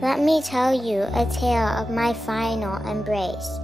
Let me tell you a tale of my final embrace.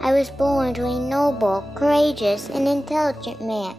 I was born to a noble, courageous, and intelligent man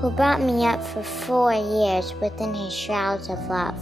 who brought me up for four years within his shrouds of love.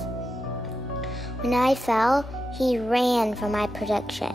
When I fell, he ran for my protection.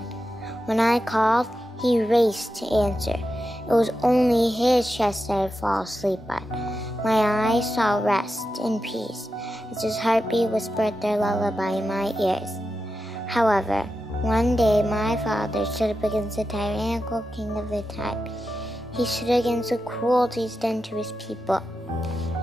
When I called, he raced to answer. It was only his chest I'd fall asleep on. My eyes saw rest and peace as his heartbeat whispered their lullaby in my ears. However, one day my father stood up against the tyrannical king of the time. He stood against the cruelties done to his people.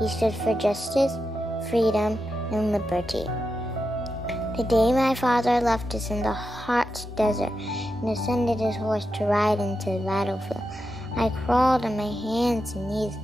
He stood for justice, freedom, and liberty. The day my father left us in the hot desert and ascended his horse to ride into the battlefield, I crawled on my hands and knees,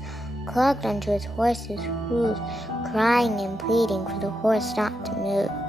clugged onto his horse's hooves, crying and pleading for the horse not to move.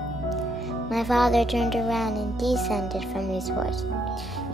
My father turned around and descended from his horse.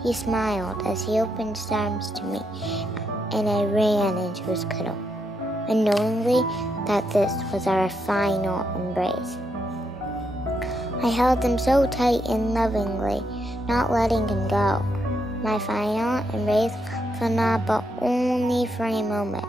He smiled as he opened his arms to me, and I ran into his cuddle, unknowingly that this was our final embrace. I held him so tight and lovingly, not letting him go. My final embrace was not but only for a moment.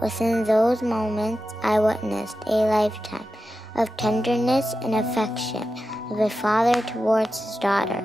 Within those moments, I witnessed a lifetime of tenderness and affection of a father towards his daughter.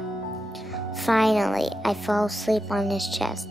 Finally, I fell asleep on his chest.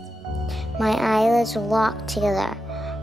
My eyelids locked together.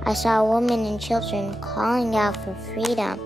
I saw women and children calling out for freedom,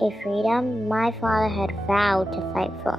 a freedom my father had vowed to fight for.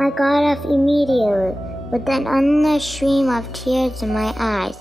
I got up immediately, with an endless stream of tears in my eyes.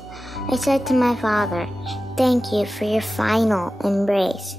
I said to my father, Thank you for your final embrace.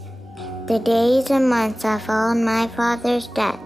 The days and months that followed my father's death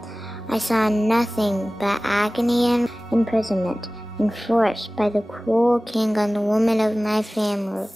I saw nothing but agony and imprisonment enforced by the cruel king on the women of my family.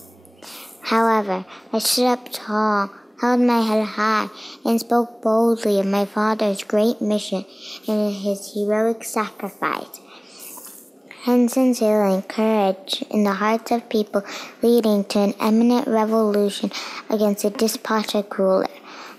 However, I stood up tall, held my head high, and spoke boldly of my father's great mission and his heroic sacrifice. Hence instilling courage in the hearts of people, leading to an imminent revolution against a despotic ruler.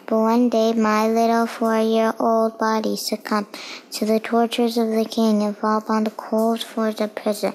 But one day my little four-year-old body succumbed to the tortures of the king and fell upon the cold floors of prison,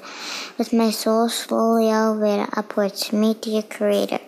with my soul slowly elevated upwards to meet the Creator.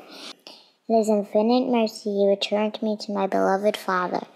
In His infinite mercy, He returned me to my beloved Father,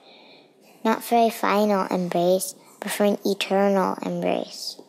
not for a final embrace, but for an eternal embrace.